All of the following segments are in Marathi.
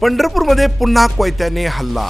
पंढरपूरमध्ये पुन्हा कोयत्याने हल्ला.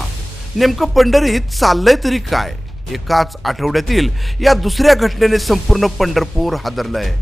नेमकं पंढरीत चाललंय तरी काय? एकाच आठवड्यातील या दुसऱ्या घटनेने संपूर्ण पंढरपूर हादरलंय.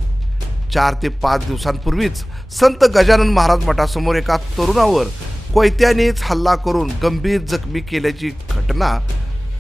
चार ते पाच दिवसांपूर्वीच संत गजानन महाराज मठासमोर एका तरुणावर कोयत्यानेच हल्ला करून गंभीर जखमी केल्याची घटना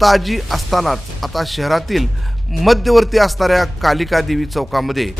ताजी असतानाच आता शहरातील मध्यवर्ती असणाऱ्या कालिका देवी चौकामध्ये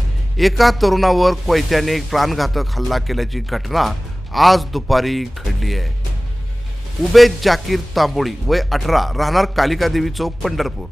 एका तरुणावर कोयत्याने प्राणघातक हल्ला केल्याची घटना आज दुपारी घडली आहे. उबेद जाकीर तांबोळी वय अठरा राहणार कालिकादेवी चौक पंढरपूर.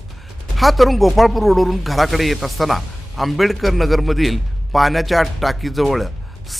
हा तरुण गोपाळपूर रोडवरून घराकडे येत असताना आंबेडकर नगरमधील पाण्याच्या टाकीजवळ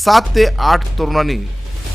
सात ते आठ तरुणांनी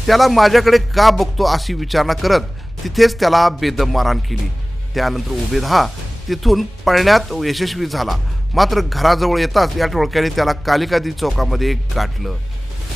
त्याला माझ्याकडे का बघतो अशी विचारणा करत तिथेच त्याला बेदम मारहाण केली. त्यानंतर उबेद हा तिथून पळण्यात यशस्वी झाला. मात्र घराजवळ येताच या टोळक्याने त्याला कालिकादी चौकामध्ये गाठलं.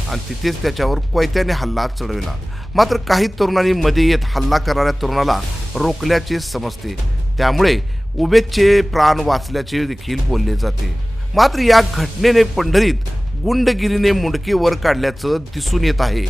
आणि तिथेच त्याच्यावर कोयत्याने हल्ला चढविला. मात्र काही तरुणांनी मध्ये येत हल्ला करणाऱ्या तरुणाला रोखल्याचे समजते. त्यामुळे उबेदचे प्राण वाचल्याचे देखील बोलले जाते. मात्र या घटनेने पंढरीत गुंडगिरीने मुंडके वर काढल्याचं दिसून येत आहे.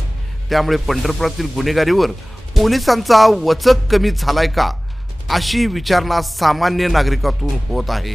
त्यामुळे पंढरपुरातील गुन्हेगारीवर पोलिसांचा वचक कमी झालाय का अशी विचारणा सामान्य नागरिकातून होत आहे.